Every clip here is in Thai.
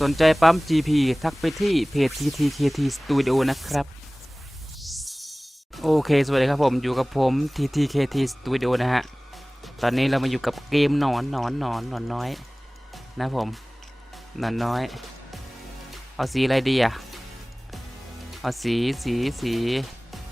สนใจปั๊ม GP ทักไปที่เพจ TTKT Studio นะครับ โอเคสวัสดีครับผมอยู่กับผม TTKT Studio นะฮะ ตอนนี้เรามาอยู่กับเกมหนอนหนอนหนอนหนอนน้อย นะผมหนอนน้อย เอาสีอะไรดีอะเอาสีสีสี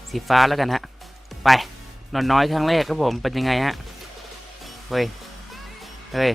สีฟ้าแล้วกันฮะ ไปหนอนน้อยครั้งแรกครับผมเป็นยังไงฮะ เฮ้ย เฮ้ย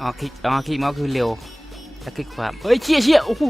อ๋อคลิกอ๋อคลิกเมาส์คือเร็ว แล้วคลิกขวามเฮ้ยเชี่ยเชี่ยโอ้โห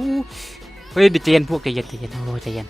เฮ้ยเดี๋ยวใจเย็นพวกใจเย็นใจเย็นโอ้ใจเย็น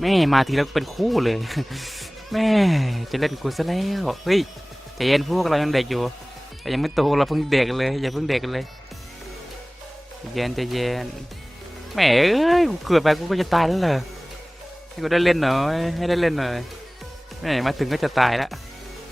แม่มาทีแล้วเป็นคู่เลย แม่จะเล่นกูซะแล้วเฮ้ยใจเย็นพวกเรายังเด็กอยู่ยังไม่โตเราเพิ่งเด็กเลยอย่าเพิ่งเด็กเลยใจเย็นใจเย็นแม่เอ้ยกูเกิดไปกูก็จะตายแล้วเหรอให้กูได้เล่นหน่อยให้ได้เล่นหน่อยแม่มาถึงก็จะตายแล้ว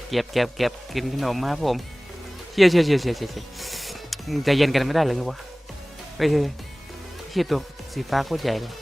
เก็บเก็บเก็บกินขนมมาครับผมเชี่ยเชี่ยเชี่ยเชี่ยเชี่ยเชียมึงใจเย็นกันไม่ได้เลยวะ เฮ้ยเฮ้ยเชี่ยตัวสีฟ้าโคตรใหญ่เลย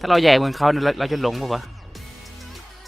ถ้าเราใหญ่เหมือนเขาเนี่ยเราเราจะหลงปะวะ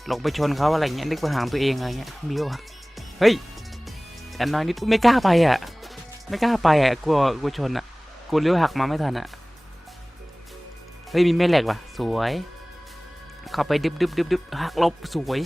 หลงไปชนเขาอะไรเงี้ย นึกว่าหางตัวเองอะไรเงี้ย มีปะวะ เฮ้ยอันน้อยนิดไม่กล้าไปอะ ไม่กล้าไปอะ กลัว กลัวชนอะ กลัวเลี้ยวหักมาไม่ทันอะ เฮ้ย มีแม่เหล็กว่ะ สวย เข้าไปดึบดึบดึบดึบหักลบสวย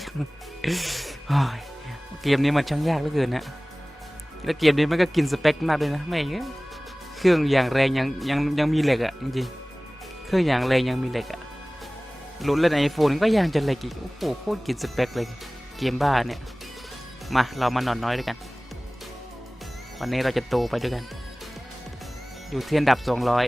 เฮ้ยเกมนี้มันช่างยากเหลือเกินนะแล้วเกมนี้มันก็กินสเปคมากเลยนะ ไม่เงี้ย เครื่องอย่างแรงยังยังยังมีเหล็กอะ่ะจริงๆเครื่องอย่างแรงยังมีเหล็กอะ่ะรุ่นเล่นไอโฟนก็ยังจะเหล็กอีกโอ้โหโคตรกินสเปคเลยเกมบ้าเนี่ยมาเรามานอนน้อยด้วยกัน วันนี้เราจะโตไปด้วยกัน อยู่เที่อันดับสองร้อย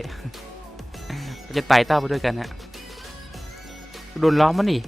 เราจะไต่เต้าไปด้วยกันฮะโดนล้อมมันนี่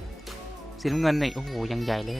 สีน้ำเงินนี่โอ้โหยังใหญ่เลย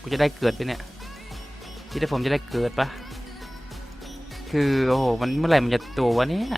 กูจะได้เกิดไปเนี่ยคิดว่าผมจะได้เกิดปะ คือโอ้โหมันเมื่อไหร่มันจะตัววะเนี่ย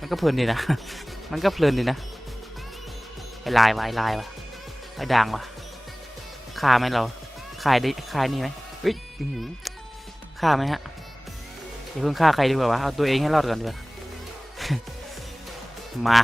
มันก็เพลินดีนะ มันก็เพลินดีนะไอ้ลายวะไอ้ลายวะไอ้ด่างวะฆ่าไหมเราฆ่าได้ฆ่านี่ไหมเฮ้ยฆ่าไหมฮะอย่าเพิ่งฆ่าใครดีกว่าวะเอาตัวเองให้รอดก่อนดีกว่ามา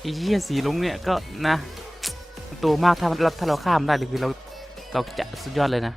ไอ้เหี้ยสีลุงเนี่ยก็นะตัวมากถ้ามันถ้าเราฆ่ามันได้คือเราเราจะสุดยอดเลยนะ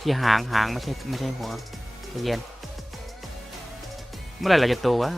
ที่หางหางไม่ใช่ไม่ใช่หัว ใจเย็น เมื่อไหร่เราจะโตวะ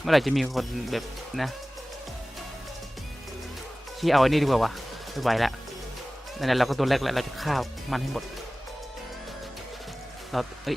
เมื่อไหร่จะมีคนแบบนะที่เอาไอ้นี่ดีกว่าวะไม่ไหวละนั่นแหละเราก็ตัวเล็กแล้วเราจะฆ่ามันให้หมด เราเอ้ย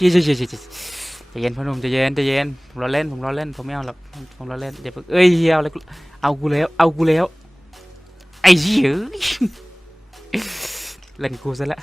ชี่ยเชี่ยเชี่ยเชี่ยเชี่ยใจเย็นพ่อหนุ่มใจเย็นใจเย็นผมรอเล่นผมรอเล่นผมไม่เอาหรอกผมรอเล่นอย่าเพิ่งเอ้ยเฮียเอาเลยเอากูแล้วเอากูแล้วไอ้เหี้ยเล่นกูซะละ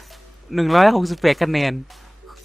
หนึ่งร้อยหกสิบแปดคะแนน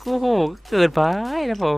โอ้โหเกินไปนะผม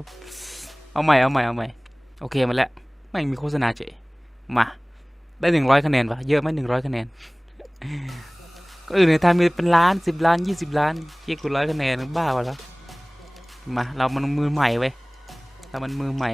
เอาใหม่เอาใหม่เอาใหม่โอเคมาแล้วไม่งมีโฆษณาเฉยมา ได้หนึ่งร้อยคะแนนปะเยอะไหมหนึ่งร้อยคะแนนก็อื่นในไทยมีเป็นล้านสิบล้านยี่สิบล้านเยี่ยกูร้อยคะแนนบ้าวะแล้วมาเรามันมือใหม่เว้ยเรามันมือใหม่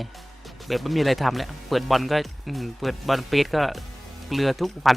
แบบไม่มีอะไรทำแล้ว เปิดบอลก็อืเปิดบอลเปสก็เกลือทุกวัน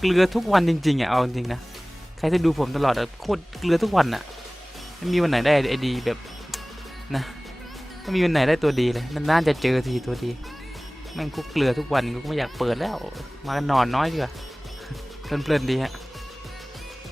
เกลือทุกวันจริงๆอะเอาจริงนะ ใครที่ดูผมตลอดโคตรเกลือทุกวันอะ ไม่มีวันไหนได้ไอดีแบบนะไม่มีวันไหนได้ตัวดีเลยนานๆจะเจอทีตัวดีแม่งคุกเกลือทุกวันก็ไม่อยากเปิดแล้ว มากันนอนน้อยดีกว่าเพลินๆดีฮะ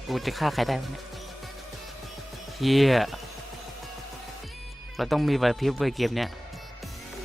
กูจะฆ่าใครได้เนี่ยเฮียเราต้องมีไหวพริบไว้เกมเนี้ย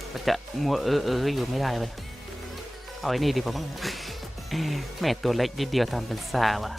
เราจะมัวเออเอออยู่ไม่ได้เลยเอาไอ้นี่ดีกว่ามั้งแม่ตัวเล็กนิดเดียวทำเป็นซาว่ะ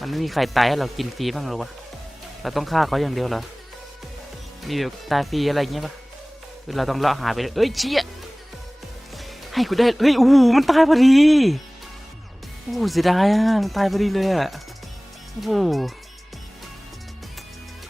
มันไม่มีใครตายให้เรากินฟรีบ้างหรอวะ เราต้องฆ่าเขาอย่างเดียวเหรอ มีแบบตายฟรีอะไรเงี้ยปะคือเราต้องเลาะหาไปเลยเอ้ยเชี่ยให้กูได้ เฮ้ย โอ้มันตายพอดี โอ้เสียดายอะ มันตายพอดีเลยอะ โอ้โห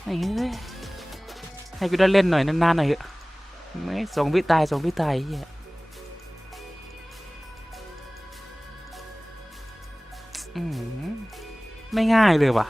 ไอ้เงี้ยให้กูได้เล่นหน่อยนานๆหน่อยเถอะไม่สองวิตายสองวิตายเฮียอืม ไม่ง่ายเลยว่ะ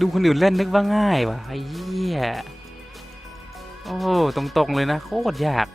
ดูคนอื่นเล่นนึกว่าง่ายว่ะไอ้เหี้ยโอ้ตรงๆเลยนะ โคตรยาก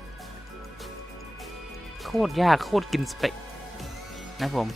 โคตรยากโคตรกินสเปคนะผม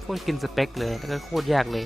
โคตรกินสเปคเลยแล้วก็โคตรยากเลย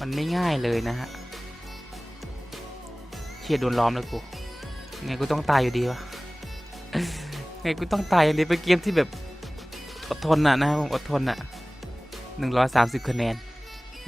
มันไม่ง่ายเลยนะฮะเชียดโดนล้อมแล้วกูไงกูต้องตายอยู่ดีวะไงกูต้องตายอย่างดีเป็นเกมที่แบบอดทนน่ะนะผมอดทนน่ะหนึ่งร้อยสามสิบคะแนน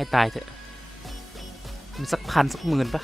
ให้ตายเถอะมันสักพันสักหมื่นปะ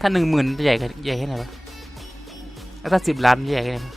ถ้าหนึ่งหมื่นจะใหญ่ใหญ่แค่ไหนวะแล้วถ้าสิบล้านจะใหญ่แค่ไหนวะ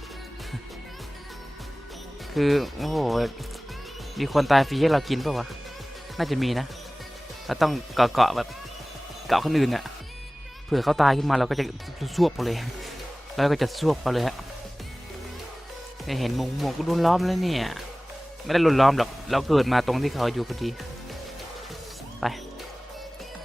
คือโอ้โหมีคนตายฟรีให้เรากินปล่าวะน่าจะมีนะเราต้องเกาะเกาะแบบเกาะคนอื่นอะเผื่อเขาตายขึ้นมาเราก็จะซวบไปเลยแล้วก็จะซวบไปเลยฮะเห็นหมุงหมวกก็โดนล้อมแล้วเนี่ย ไม่ได้โดนล้อมหรอก เราเกิดมาตรงที่เขาอยู่พอดี ไป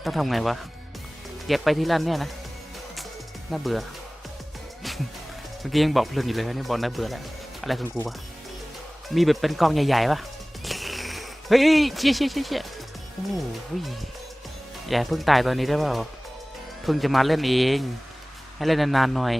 ต้องทำไงวะ เก็บไปที่ร้านเนี่ยนะ น่าเบื่อ เมื่อกี้ยังบอกเพลินอยู่เลยนี่บอกน่าเบื่อแล้ว อะไรของกูวะ มีแบบเป็นกองใหญ่ๆปะเฮ้ยเชี่ยเชี่ยเชี่ยโอ้โหอย่าเพิ่งตายตอนนี้ได้เปล่า เพิ่งจะมาเล่นเอง ให้เล่นนานๆหน่อย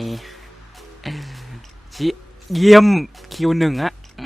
ชิเยี่ยมคิวหนึ่งอะอ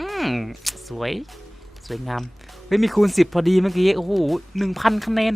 สวย สวยงาม เฮ้ยมีคูณสิบพอดีเมื่อกี้ โอ้โหหนึ่งพันคะแนน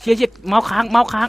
เชียร์เชียร์เมาส์ค้าง เมาส์ค้าง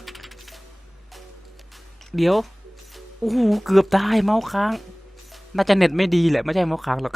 เดี๋ยว โอ้โห เกือบตาย เมาส์ค้าง น่าจะเน็ตไม่ดีแหละ ไม่ใช่เมาส์ค้างหรอก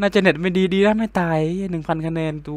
น่าจะเน็ตไม่ดีดีนะไม่ตายหนึ่งพันคะแนนดู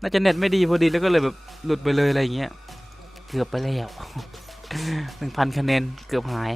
น่าจะเน็ตไม่ดีพอดีแล้วก็เลยแบบหลุดไปเลยอะไรอย่างเงี้ย เกือบไปแล้วหนึ่งพันคะแนนเกือบหาย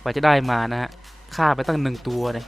กว่าจะได้มานะฮะฆ่าไปตั้งหนึ่งตัวเลย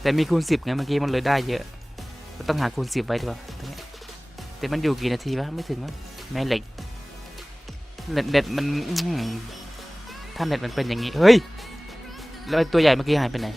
แต่มีคูณสิบไงเมื่อกี้มันเลยได้เยอะ ต้องหาคูณสิบไว้ดีกว่าตรงนี้แต่มันอยู่กี่นาทีวะไม่ถึงมั้งแม่เหล็กเน็ตเน็ตมันถ้าเน็ตมันเป็นอย่างนี้ เฮ้ย แล้วตัวใหญ่เมื่อกี้หายไปไหน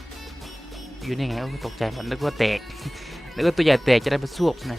อยู่นี่ไงโอ้ตกใจมดนึกว่าแตกนึกว่าตัวใหญ่แตกจะได้ไปซวบใช่ไหม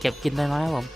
เก็บกินได้น้อยครับผม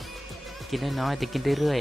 กินได้น้อยแต่กินได้เรื่อย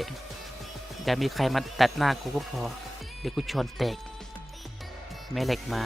อย่ามีใครมาตัดหน้ากูก็พอ เดี๋ยวกูชนแตกแม่เหล็กมา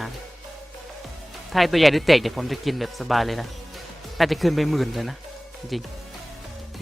ถ้าตัวใหญ่ได้แตกเดี๋ยวผมจะกินแบบสบายเลยนะ น่าจะขึ้นไปหมื่นเลยนะ จริง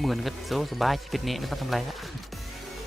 หมื่นก็โซสบายชีวิตนี้ไม่ต้องทำอะไรแล้ว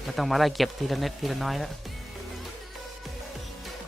ไม่ต้องมาไล่เก็บทีละเน็ตทีละน้อยแล้ว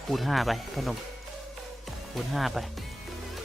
คูณห้าไปพนม คูณห้าไป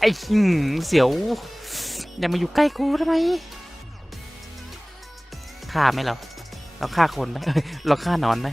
ไอ้หืมเสียว อย่ามาอยู่ใกล้กูทำไมฆ่าไหมเรา เราฆ่าคนไหมเราฆ่านอนไหม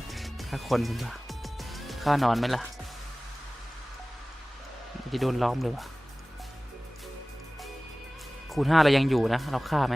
ฆ่าคนเป็นปะฆ่านอนไหมล่ะ จะโดนล้อมเลยวะคูณห้าเรายังอยู่นะ เราฆ่าไหม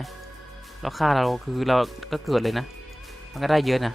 เราฆ่าเราคือเราก็เกิดเลยนะ มันก็ได้เยอะนะ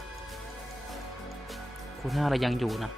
คูณห้าเรายังอยู่นะ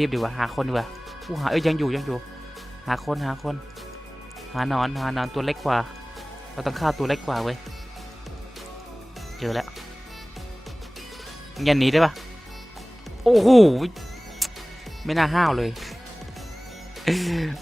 รีบๆดีกว่าหาคนดีกว่าผู้หาเอ้ยยังอยู่ยังอยู่ หาคนหาคน หานอนหานอนตัวเล็กกว่า เราต้องฆ่าตัวเล็กกว่าเว้ย เจอแล้วยันหนีได้ปะโอ้โห ไม่น่าห้าวเลย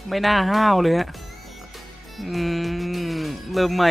ไม่น่าห้าวเลยฮะอืมเริ่มใหม่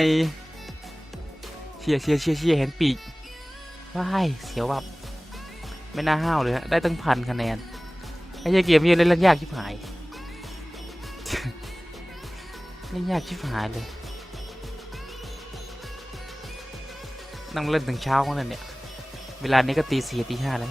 เชียเชียเชียเชียเห็นปีกว้ายเสียวแบบไม่น่าห้าวเลยฮะได้ตั้งพันคะแนนไอ้เหี้ยเกมนี้เล่นเล่นยากชิบหายเล่นยากชิบหายเลยนั่งเล่นถึงเช้าแล้วเนี่ย เวลานี้ก็ตีสี่ตีห้าแล้ว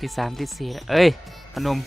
ตีสามตีสี่แล้วเอ้ยพนม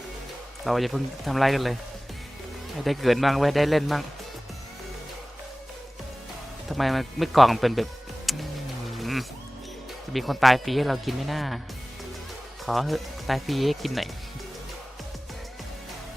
เราอย่าเพิ่งทำไรกันเลยได้เกิดบ้างไว้ได้เล่นบ้างทำไมมันไม่กล่องเป็นแบบจะมีคนตายฟรีให้เรากินไม่น่า ขอเถอะตายฟรีให้กินหน่อย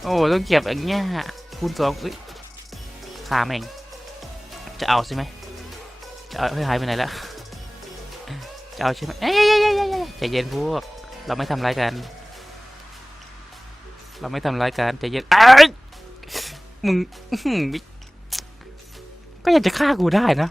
โอ้ต้องเก็บอย่างเงี้ยคูณสองเอ้ยขาแม่ง จะเอาใช่ไหมจะเอาหายไปไหนแล้วจะเอาใช่ไหมเอ้ยเอ้ยเอ้ยเอ้ยเอ้ยใจเย็นพวก เราไม่ทำร้ายกัน เราไม่ทำร้ายกันใจเย็นไอ้ยมึงอื้อหือก็อยากจะฆ่ากูได้นะ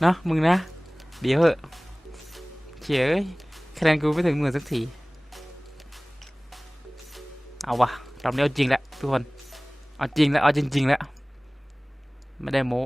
เนาะมึงนะ เดี๋ยวเหอะเฉยคะแนนกูไม่ถึงหมื่นสักที เอาวะรอบนี้เอาจริงแล้วทุกคน เอาจริงแล้ว เอาจริง ๆ แล้ว ไม่ได้โม้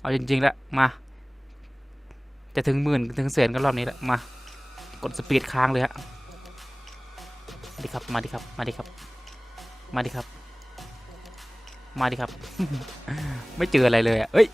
เอาจริง ๆ แล้ว มา จะถึงหมื่นถึงแสนก็รอบนี้แล้วมา กดสปีดค้างเลยฮะมาดิครับ มาดิครับ มาดิครับ มาดิครับ มาดิครับ ไม่เจออะไรเลยอะเอ้ย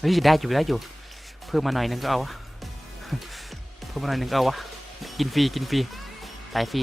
เฮ้ยได้อยู่ได้อยู่ เพิ่มมาหน่อยนึงก็เอาวะ เพิ่มมาหน่อยนึงก็เอาวะ กินฟรีกินฟรีตายฟรี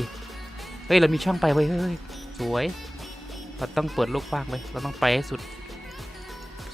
เฮ้ยเรามีช่องไปเว้ยเฮ้ยสวย เราต้องเปิดโลกกว้างไปเราต้องไปให้สุด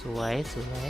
สวยสวย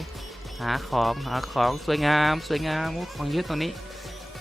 หาของหาของสวยงาม สวยงามของเยอะตรงนี้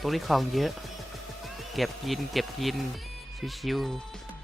ตรงนี้ของเยอะ เก็บกินเก็บกิน ชิว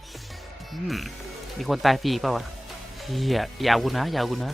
ๆอืมมีคนตายฟรีอีกเปล่าวะเฮียอย่าเอากูนะอย่าเอากูนะ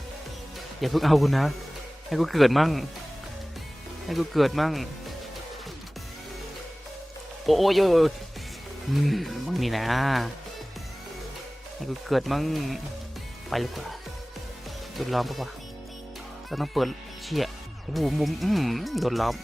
อย่าเพิ่งเอากูนะ ให้กูเกิดมั่ง ให้กูเกิดมั่งโอ้ยโอ้ยโอ้ยอืมมั่งนี่นะ ให้กูเกิดมั่งไปเลยกว่าโดนล้อมปะวะเราต้องเปิดเชี่ยโอ้โหมุมอืมโดนล้อม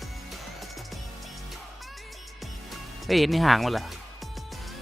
เฮ้ยนี่ห่างมันเหรอ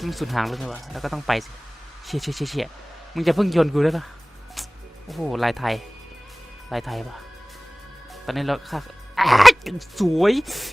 มันสุดห่างเลยไงวะ แล้วก็ต้องไปเชี่ยเชี่ยเชี่ยเชี่ยมึงจะเพิ่งโยนกูได้ปะโอ้โหลายไทย ลายไทยปะตอนนี้เราค่าสวย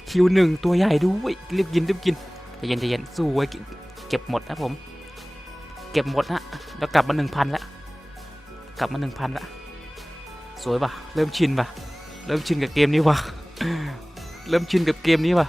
คิวหนึ่งตัวใหญ่ด้วยรีบกินรีบกินใจเย็นใจเย็นสวยเก็บหมดนะผม เก็บหมดนะแล้วกลับมาหนึ่งพันละกลับมาหนึ่งพันละสวยปะเริ่มชินปะเริ่มชินกับเกมนี้วะเริ่มชินกับเกมนี้วะ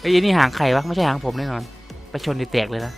ไอ้ยี่นี่หางไข่ปะไม่ใช่หางผมแน่นอน ไปชนในแตกเลยนะ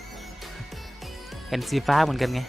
เห็นสีฟ้าเหมือนกันไง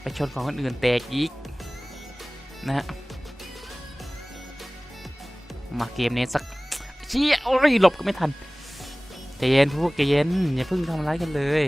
ไปชนของคนอื่นแตกอีก นะฮะ มาเกมนี้สักเชี่ยโอ้ยหลบก็ไม่ทันใจเย็นพวกใจเย็นอย่าเพิ่งทำร้ายกันเลย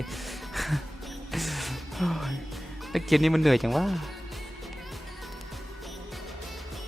แต่เกมนี้มันเหนื่อยจังว่า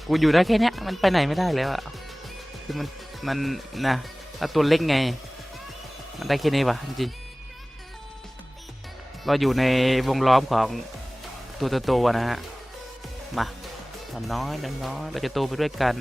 กูอยู่ได้แค่นี้มันไปไหนไม่ได้แล้วอะคือมันมันนะแล้วตัวเล็กไง มันได้แค่นี้วะจริง เราอยู่ในวงล้อมของตัวโตๆอะนะฮะ มาตอนน้อยน้อย เราจะโตไปด้วยกัน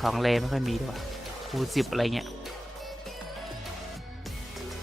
ของเลไม่ค่อยมีด้วยวะคูสิบอะไรเงี้ย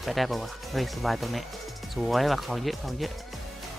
ไปได้ปะวะ เฮ้ย สบายตรงนี้ สวยว่ะ ของเยอะ ของเยอะ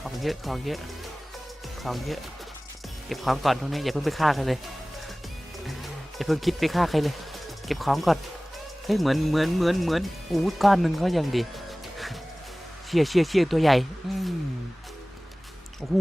ของเยอะ ของเยอะ ของเยอะ เก็บของก่อนตรงนี้ อย่าเพิ่งไปฆ่าใครเลย อย่าเพิ่งคิดไปฆ่าใครเลย เก็บของก่อน เฮ้ย เหมือน เหมือน เหมือน เหมือนอู้ก้อนหนึ่งก็ยังดี เชี่ยเชี่ยเชี่ยตัวใหญ่อืมโอ้โห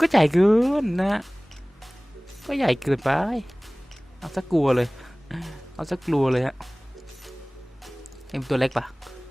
ก็ใหญ่เกินนะ ก็ใหญ่เกินไป เอาสักกลัวเลย เอาสักกลัวเลยฮะเอ็มตัวเล็กปะ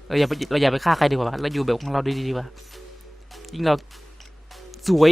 เราอย่าไปเราอย่าไปฆ่าใครดีกว่าเราอยู่แบบของเราดีดีกว่ายิ่งเราสวย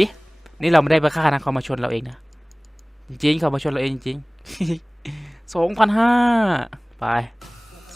นี่เราไม่ได้ไปฆ่านะเขามาชนเราเองนะ จริงๆเขามาชนเราเองจริงๆสองพันห้าไป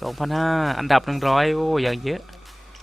สองพันห้าอันดับหนึ่งร้อยโอ้อย่างเยอะ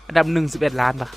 อันดับหนึ่งสิบเอ็ดล้านปะ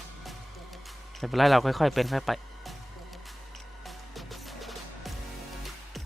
ไม่เป็นไรเราค่อยๆเป็นค่อยไป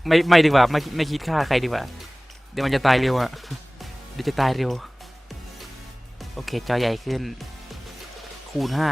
ไม่ไม่ดีกว่าไม่ไม่คิดฆ่าใครดีกว่า เดี๋ยวมันจะตายเร็วอะเดี๋ยวจะตายเร็ว โอเคจอใหญ่ขึ้น คูณห้า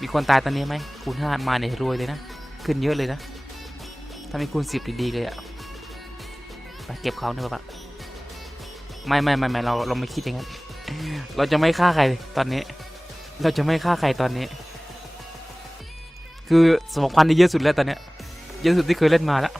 มีคนตายตอนนี้ไหมคูณห้ามาเนี่ยรวยเลยนะ ขึ้นเยอะเลยนะ ถ้ามีคูณสิบดีๆเลยอะไปเก็บเขาเนี่ยปะไม่ไม่ไม่ไม่เราเราไม่คิดอย่างนั้น เราจะไม่ฆ่าใครตอนนี้ เราจะไม่ฆ่าใครตอนนี้ คือสมองควันนี่เยอะสุดแล้วตอนเนี้ยเยอะสุดที่เคยเล่นมาแล้ว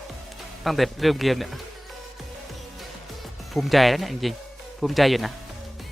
ตั้งแต่เริ่มเกมเนี่ย ภูมิใจแล้วเนี่ยจริงๆภูมิใจอยู่นะ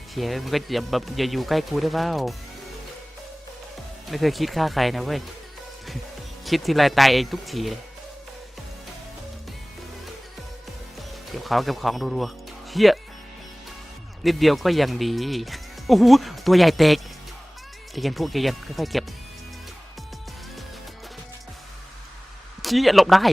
เชียมันก็อย่าแบบอย่าอยู่ใกล้กูได้เปล่าไม่เคยคิดฆ่าใครนะเว้ย คิดทีไรตายเองทุกทีเลยเก็บของเก็บของรัวๆเฮียนิดเดียวก็ยังดี โอ้โห ตัวใหญ่เตก เย็นพวกใจเย็นค่อยๆเก็บเชี่ยหลบได้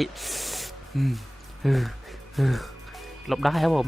อืมเออเออหลบได้ครับผม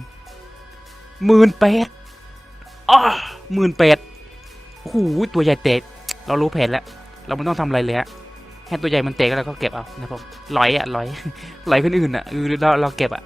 หมื่นแปดอ้าหมื่นแปดโอ้โหตัวใหญ่เตะเรารู้แผนแล้ว เราไม่ต้องทำอะไรเลยฮะแค่ตัวใหญ่มันเตะแล้วเราก็เก็บเอานะครับผมลอยอะลอยลอยคนอื่นอะเออเราเราเก็บอะ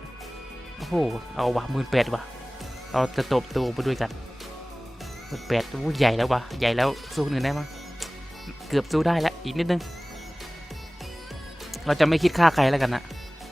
โอ้โหเอาวะหมื่นแปดวะเราจะโตบโตไปด้วยกัน หกแปดโอ้ใหญ่แล้ววะใหญ่แล้วสู้คนอื่นได้มั้งเกือบสู้ได้แล้วอีกนิดนึง เราจะไม่คิดฆ่าใครแล้วกันนะ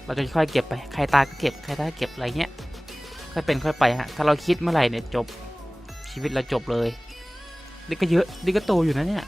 เราจะค่อยเก็บไปใครตายก็เก็บใครตายเก็บอะไรเงี้ยค่อยเป็นค่อยไปฮะถ้าเราคิดเมื่อไหร่เนี่ยจบชีวิตเราจบเลยนี่ก็เยอะนี่ก็โตอยู่นะเนี่ย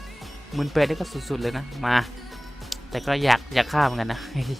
หมื่นแปดนี่ก็สุดๆเลยนะมา แต่ก็อยากอยากฆ่าเหมือนกันนะไอเ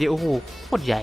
ดียโอ้โหโคตรใหญ่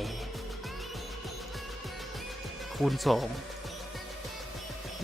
คูณสอง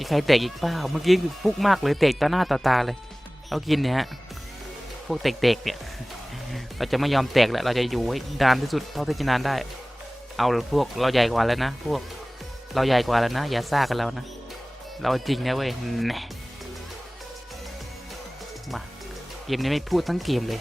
มีใครแตกอีกเปล่าเมื่อกี้คือฟุกมากเลยแตกต่อหน้าต่อตาเลยเอากินเนี่ยฮะพวกเตกๆเนี่ยเราจะไม่ยอมแตกแหละเราจะอยู่ให้นานที่สุดเท่าที่จะนานได้ เอาพวกเราใหญ่กว่าแล้วนะ พวกเราใหญ่กว่าแล้วนะ อย่าซ่ากันแล้วนะ เราจริงนะเว้ยแหน่มาเกมนี้ไม่พูดทั้งเกมเลย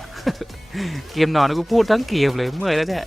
เกมนอนกูพูดทั้งเกมเลยเมื่อยแล้วเนี่ย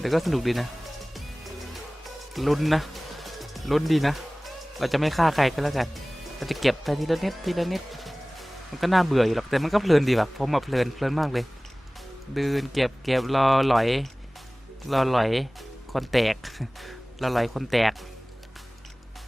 แต่ก็สนุกดีนะลุ้นนะลุ้นดีนะ เราจะไม่ฆ่าใครก็แล้วกัน เราจะเก็บไปทีละนิดทีละนิด มันก็น่าเบื่ออยู่หรอกแต่มันก็เพลินดีแบบผมมาเพลินเพลินมากเลย เดินเก็บเก็บรอหลอยรอหลอยคนแตกเราลอยคนแตก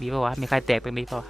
มีปะวะมีใครแตกตรงนี้ปะว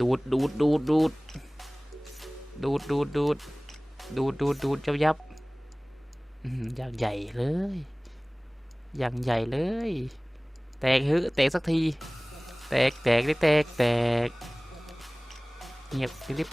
ดูดดูดดูดดูดดูดดูดดูดดูดดูดดูดยับยับอย่างใหญ่เลย อย่างใหญ่เลย แตกเฮ้แตกสักที แตกแตกได้แตกแตกเงียบริบ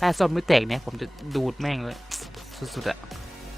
ถ้าซ่อมไม่แตกเนี่ยผมจะดูดแม่งเลย สุดๆอะ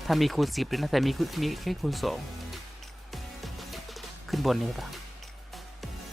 ถ้ามีคูณสิบเลยนะแต่มีคูณมีแค่คูณสองขึ้นบนนี่ปะ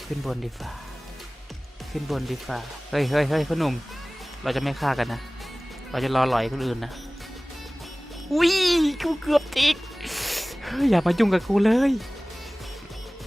ขึ้นบนดีฟ้าขึ้นบนดีฟ้าเฮ้ยเฮ้ยเฮ้ยพ่อหนุ่ม เราจะไม่ฆ่ากันนะ เราจะรอหลอยคนอื่นนะ อุ้ยกูเกือบติดเฮ้ยอย่ามายุ่งกับกูเลย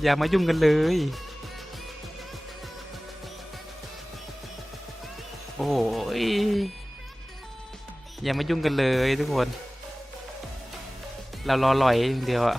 อย่ามายุ่งกันเลย โอ้ยอย่ามายุ่งกันเลยทุกคน เรารอลอยอย่างเดียวอะ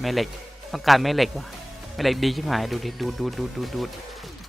แม่เหล็กต้องการแม่เหล็กวะแม่เหล็กดีชิบหายดูดิดูดูดูดูดู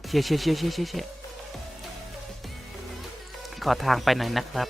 เชียเชียเชียเชียเชียเชียขอทางไปหน่อยนะครับ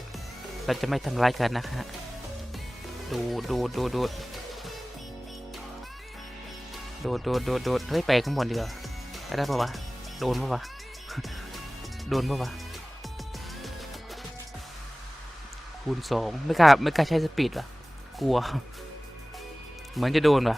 เราจะไม่ทำร้ายกันนะฮะดูดูดูดูดู ดูดูดูเฮ้ยไปข้างบนดีกว่าไปได้ปะวะ โดนปะวะ โดนปะวะ คูณสองไม่กล้าไม่กล้าใช้สปีดวะกลัว เหมือนจะโดนวะ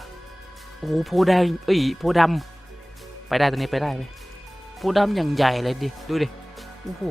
โอ้โหโพแดงเอ้ยโพดำไปได้ตัวนี้ไปได้ไหมโพดำอย่างใหญ่เลยดิ ดูดิ โอ้โห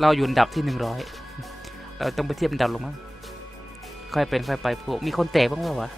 เราอยู่อันดับที่หนึ่งร้อยเราต้องไปเทียบอันดับลงมั้งค่อยเป็นค่อยไปพวกมีคนแตกบ้างปะวะ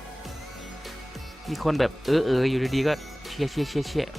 มีคนแบบเออเอออยู่ดีๆก็เชียร์เชียร์เชียร์เชียร์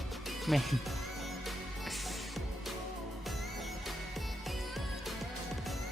แม่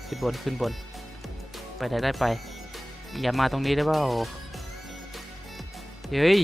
ขึ้นบนขึ้นบน ไปไหนได้ไป อย่ามาตรงนี้ได้เปล่าเฮ้ย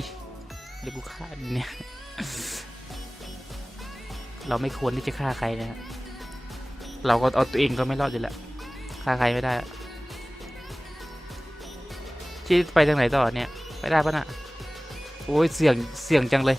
เดี๋ยวกูฆ่าเนี่ย เราไม่ควรที่จะฆ่าใครนะฮะเราก็เอาตัวเองก็ไม่รอดอยู่แล้วฆ่าใครไม่ได้ชี้ไปทางไหนต่อเนี่ย ไปได้ปะน่ะ โอ้ยเสี่ยงเสี่ยงจังเลย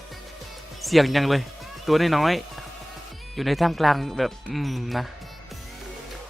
เสี่ยงจังเลย ตัวน้อยๆอยู่ในท่ามกลางแบบอืมนะ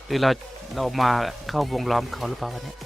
หรือเราเรามาเข้าวงล้อมเขาหรือเปล่าวะเนี่ย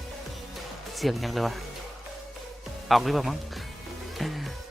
เสี่ยงจังเลยวะออกหรือเปล่ามั้ง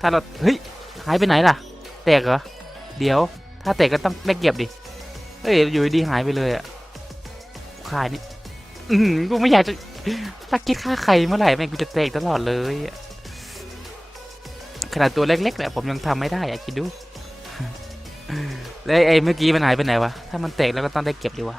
ถ้าเราเฮ้ยหายไปไหนล่ะ แตกเหรอเดี๋ยว ถ้าแตกก็ต้องได้เก็บดิเฮ้ยอยู่ดีหายไปเลยอะขายนี่อืมกูไม่อยากจะถ้าคิดค่าใครเมื่อไหร่แม่งกูจะแตกตลอดเลยอะ ขนาดตัวเล็กๆเนี่ยผมยังทำไม่ได้อะคิดดูแล้วไอ้เมื่อกี้มันหายไปไหนวะ ถ้ามันแตกแล้วก็ต้องได้เก็บดีวะ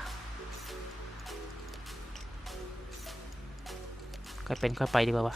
ค่อยเป็นค่อยไปดีกว่าวะ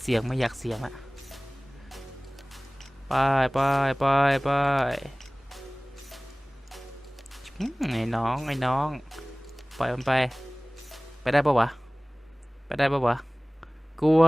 เสียงไม่อยากเสียงอะไปไปไปไปไอ้น้องไอ้น้อง ปล่อยมันไป ไปได้ปะวะ ไปได้ปะวะ กลัว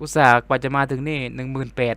อุตส่าห์กว่าจะมาถึงนี่หนึ่งหมื่นแปด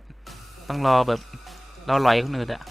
ต้องรอแบบรอลอยคนอื่นอะ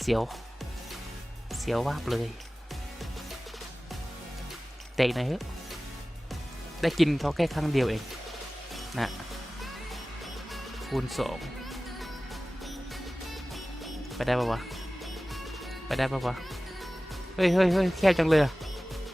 เสียว เสียววาบเลย เตกหน่อยเถอะได้กินเขาแค่ครั้งเดียวเองนะคูณสองไปได้ปะวะ ไปได้ปะวะ เฮ้ยเฮ้ยเฮ้ยแคบจังเลยอะ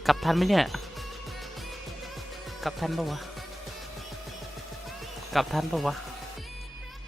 กลับทันไหมเนี่ย กลับทันปะวะ กลับทันปะวะ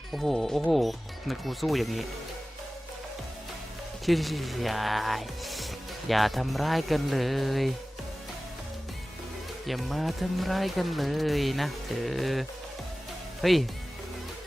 โอ้โห โอ้โหทำไมกูสู้อย่างนี้ชื่ออย่าอย่าทำร้ายกันเลย อย่ามาทำร้ายกันเลยนะเออเฮ้ย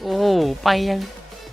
โอ้ไปยัง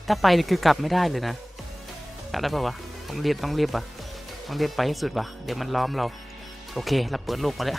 ถ้าไปคือกลับไม่ได้เลยนะ กลับได้ปะวะ ต้องเรียบต้องเรียบอะ ต้องเรียบไปให้สุดว่ะเดี๋ยวมันล้อมเรา โอเค เราเปิดโลกมาแล้ว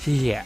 เชี่ย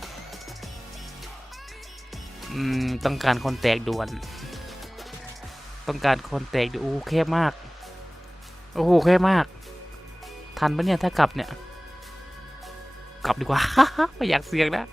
อืมต้องการคนแตกด่วน ต้องการคนแตกด่วนโอ้แคบมาก โอ้โหแคบมาก ทันปะเนี่ยถ้ากลับเนี่ย กลับดีกว่า ไม่อยากเสี่ยงนะ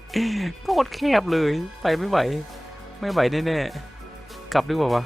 โคตรแคบเลย ไปไม่ไหว ไม่ไหวแน่ๆกลับดีกว่าวะ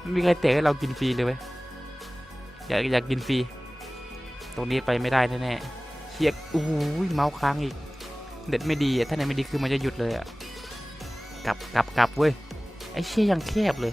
ไม่มีใครแตกให้เรากินฟรีเลยเว้ยอยากอยากกินฟรี ตรงนี้ไปไม่ได้แน่ๆเชียกอู้ยเมาส์ค้างอีก เด็ดไม่ดีอะถ้าไหนไม่ดีคือมันจะหยุดเลยอะกลับกลับกลับเว้ยไอ้เชี่ยยังแคบเลย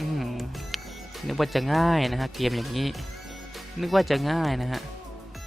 อืมนึกว่าจะง่ายนะฮะเกมอย่างนี้ นึกว่าจะง่ายนะฮะ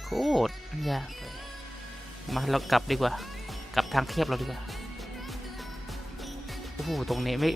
โคตรยากเลยมาเรากลับดีกว่า กลับทางเทียบเราดีกว่าโอ้โหตรงนี้ไม่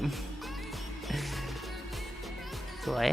สวย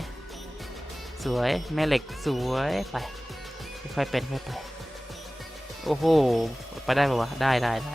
สวยแม่เหล็กสวยไปค่อยเป็นค่อยไปโอ้โหไปได้ปะวะได้ได้ได้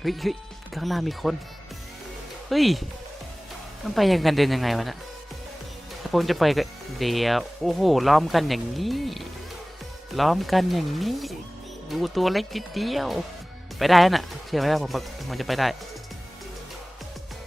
เฮ้ยเฮ้ยข้างหน้ามีคนเฮ้ยมันไปยังกันเดินยังไงวะนะถ้าผมจะไปก็เดี๋ยวโอ้โหล้อมกันอย่างนี้ล้อมกันอย่างนี้ดูตัวเล็กนิดเดียวไปได้น่ะเชื่อไหมว่าผมผมจะไปได้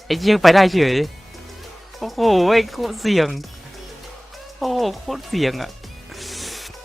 ไอ้เชี่ยไปได้เฉยโอ้โหไอ้โคตรเสี่ยง โอ้โหโคตรเสี่ยงอะ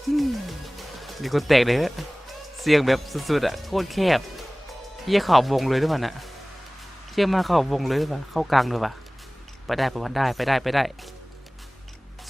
อืมมีคนแตกเลยฮะเสี่ยงแบบสุดๆอะโคตรแคบเยี่ยขอบวงเลยด้วยมันอะเชื่อมาขอบวงเลยหรือเปล่าเข้ากลางเลยปะไปได้ประวัติได้ไปได้ไปได้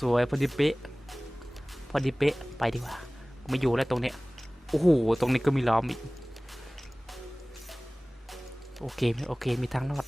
สวยพอดีเป๊ะพอดีเป๊ะไปดีกว่าไม่อยู่แล้วตรงเนี้ยโอ้โหตรงนี้ก็มีล้อมอีกโอเคโอเคมีทางรอด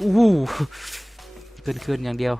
อู้หูขึ้นขึ้นอย่างเดียว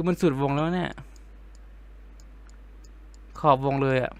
คือมันสุดวงแล้วเนี่ย ขอบวงเลยอะ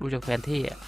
ดูจากแผนที่อะ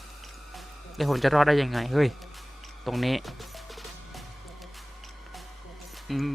แล้วผมจะรอดได้ยังไง เฮ้ย ตรงนี้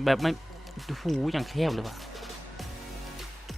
แบบไม่โอ้โหอย่างแคบเลยว่ะ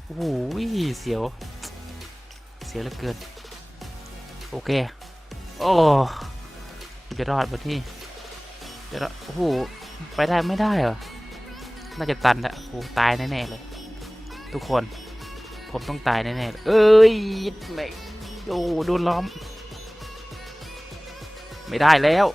โอ้โหเสียว เสียวเหลือเกิน โอเค โอ้จะรอดบนที่จะรอดโอ้โห ไปได้ไม่ได้เหรอ น่าจะตันละโอ้ตายแน่ๆเลย ทุกคน ผมต้องตายแน่ๆ เอ้ยแม่โอ้โดนล้อม ไม่ได้แล้ว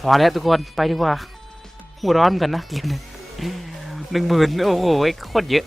พอแล้วทุกคนไปดีกว่า หัวร้อนกันนะเกมเนี้หนึ่งหมื่นโอ้โหโคตรเยอะ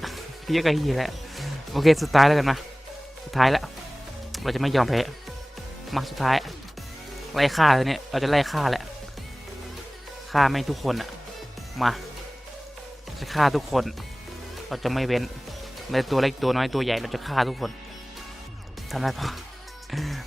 เยอะกันทีแล้วโอเคสุดท้ายแล้วกันมา สุดท้ายแล้ว เราจะไม่ยอมแพ้มาสุดท้าย ไล่ฆ่าเลยเนี่ยเราจะไล่ฆ่าแหละฆ่าไม่ทุกคนอะมา จะฆ่าทุกคน เราจะไม่เว้นไม่ตัวเล็กตัวน้อยตัวใหญ่เราจะฆ่าทุกคนทำได้ปะ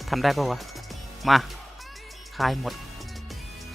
ทำได้ปะวะ มาฆ่าให้หมด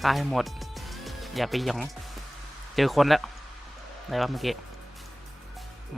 ฆ่าให้หมด อย่าไปหยอง เจอคนแล้วไหนวะเมื่อกี้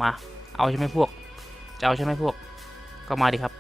มา เอาใช่ไหมพวก จะเอาใช่ไหมพวก ก็มาดิครับ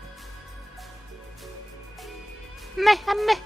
เน่อันเน่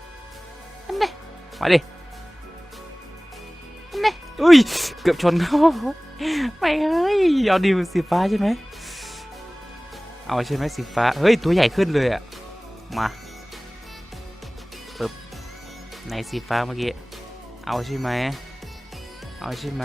อันเน่มาดิอันเน่อุ้ย เกือบชนเขา ไม่เฮ้ยเอาดิวสีฟ้าใช่ไหมเอาใช่ไหมสีฟ้า เฮ้ย ตัวใหญ่ขึ้นเลยอะมาปึ๊บไหนสีฟ้าเมื่อกี้ เอาใช่ไหม เอาใช่ไหม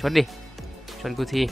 ชนดิ ชนกูที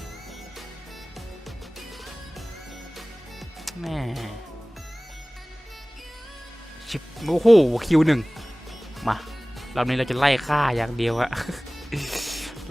แม่ชิบโอ้โหคิวหนึ่งมารอบนี้เราจะไล่ฆ่าอย่างเดียวอะ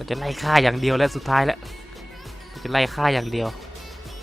ราจะไล่ฆ่าอย่างเดียวแล้วสุดท้ายแล้วจะไล่ฆ่าอย่างเดียว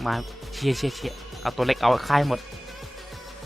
มาเชียร์เชียร์เชียร์เอาตัวเล็กเอาฆ่าให้หมด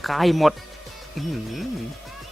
ฆ่าให้หมด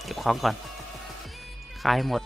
เก็บของก่อนฆ่าให้หมด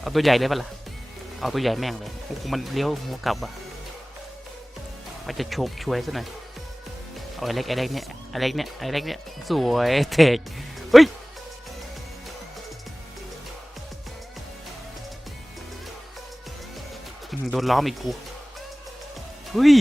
เอาตัวใหญ่เลยปะล่ะเอาตัวใหญ่แม่งเลยโอ้โหมันเลี้ยวหัวกลับอะมันจะโฉบช่วยซะหน่อยเอาไอ้เล็กไอ้เล็กเนี่ยไอ้เล็กเนี่ยไอ้เล็กเนี่ยสวยเทกเฮ้ย โดนล้อมอีกกูเฮ้ย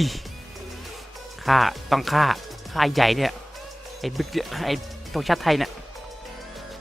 ฆ่าต้องฆ่าฆ่าใหญ่เนี่ยไอ้บิ๊กเนี่ยไอ้ตรงชาติไทยเนี่ย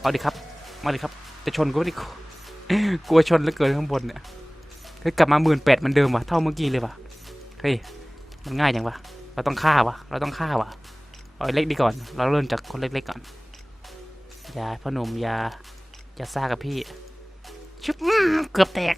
เอาดิครับมาดิครับจะชนกูไม่ได้กูกลัวชนแล้วเกินข้างบนเนี่ยเฮ้ยกลับมาหมื่นแปดมันเดิมว่ะเท่าเมื่อกี้เลยว่ะเฮ้ยมันง่ายจังวะเราต้องฆ่าวะเราต้องฆ่าวะเอาไอ้เล็กดีก่อน เราเริ่มจากคนเล็กๆก่อนอย่าพ่อหนุ่มอย่าอย่าซ่ากับพี่ชุบเกือบแตก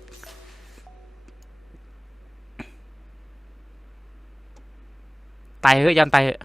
ตายเหอะยอมตายเหอะ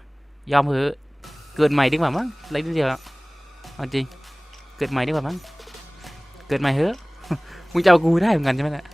ยอมเหอะเกิดใหม่ดีกว่ามั้งเล็กนิดเดียวจริง เกิดใหม่ดีกว่ามั้งเกิดใหม่เหอะมึงจะเอากูได้เหมือนกันใช่ไหมเนี่ย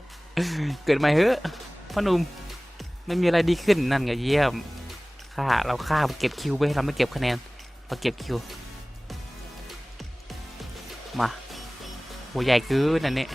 เกิดใหม่เหอะพ่อหนุ่มไม่มีอะไรดีขึ้นนั่นไงเยี่ยมฆ่าเราฆ่าเก็บคิวไปเราไม่เก็บคะแนนเราเก็บคิวมาหัวใหญ่กืนนั่นนี่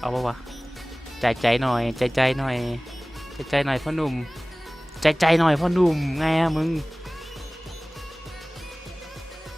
เอาปะวะใจใจหน่อยใจใจหน่อยใจใจหน่อยพ่อหนุ่ม ใจใจหน่อยพ่อหนุ่มไงอะมึง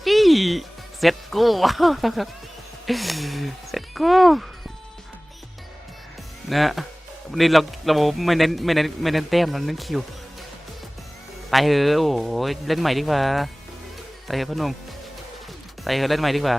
อี้เสร็จกูเสร็จกูนะวันนี้เราเราไม่เน้นไม่เน้นไม่เน้นแต้มเราเน้นคิวตายเถอะโอ้โหเล่นใหม่ดีกว่าตายเถอะพ่อหนุ่มตายเถอะเล่นใหม่ดีกว่า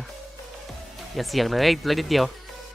อย่าเสี่ยงเลยเล่นนิดเดียว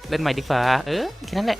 เล่นใหม่ดีกว่าเออแค่นั้นแหละ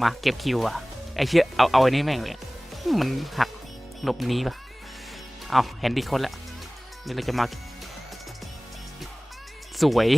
มาเก็บคิวอะไอเชี่ยเอาเอาอันนี้แม่งเลยอะมันหัก หลบหนีปะเอาเห็นดีคนละนี่เราจะมา สวย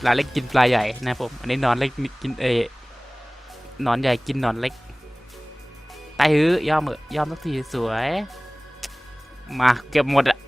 ปลาเล็กกินปลาใหญ่นะผมอันนี้นอนเล็กกินเอนอนใหญ่กินนอนเล็กตายฮือยอมเอะยอมสักทีสวย มาเก็บหมดอะ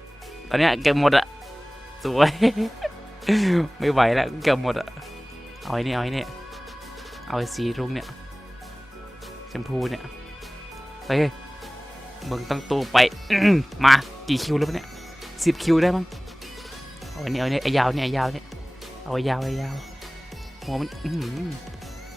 ตอนนี้เก็บหมดอะสวย ไม่ไหวแล้วเก็บหมดอะเอาไอ้นี่เอาไอ้นี่เอาไอ้สีรุ้งเนี่ยแชมพูเนี่ย เฮ้ยเบิ่งตั้งตัวไป มากี่คิวแล้ววะเนี่ยสิบคิวได้มั้งเอาไอ้นี่เอาไอ้นี่ไอ้ยาวเนี่ยไอ้ยาวเนี่ยเอาไอ้ยาวไอ้ยาวหัวมัน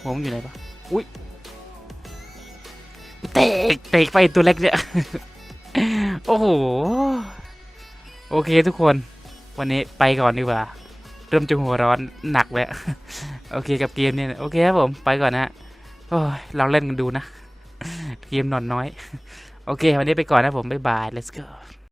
หัวมันอยู่ไหนปะอุ้ยเตะเตะไปตัวเล็กเนี่ยโอ้โหโอเคทุกคน วันนี้ไปก่อนดีกว่า เริ่มจะหัวร้อนหนักแล้ว โอเคกับเกมเนี่ยโอเคครับผมไปก่อนนะฮะโอ้ยเราเล่นกันดูนะ เกมนอนน้อย โอเค วันนี้ไปก่อนนะผม บ๊ายบาย let's go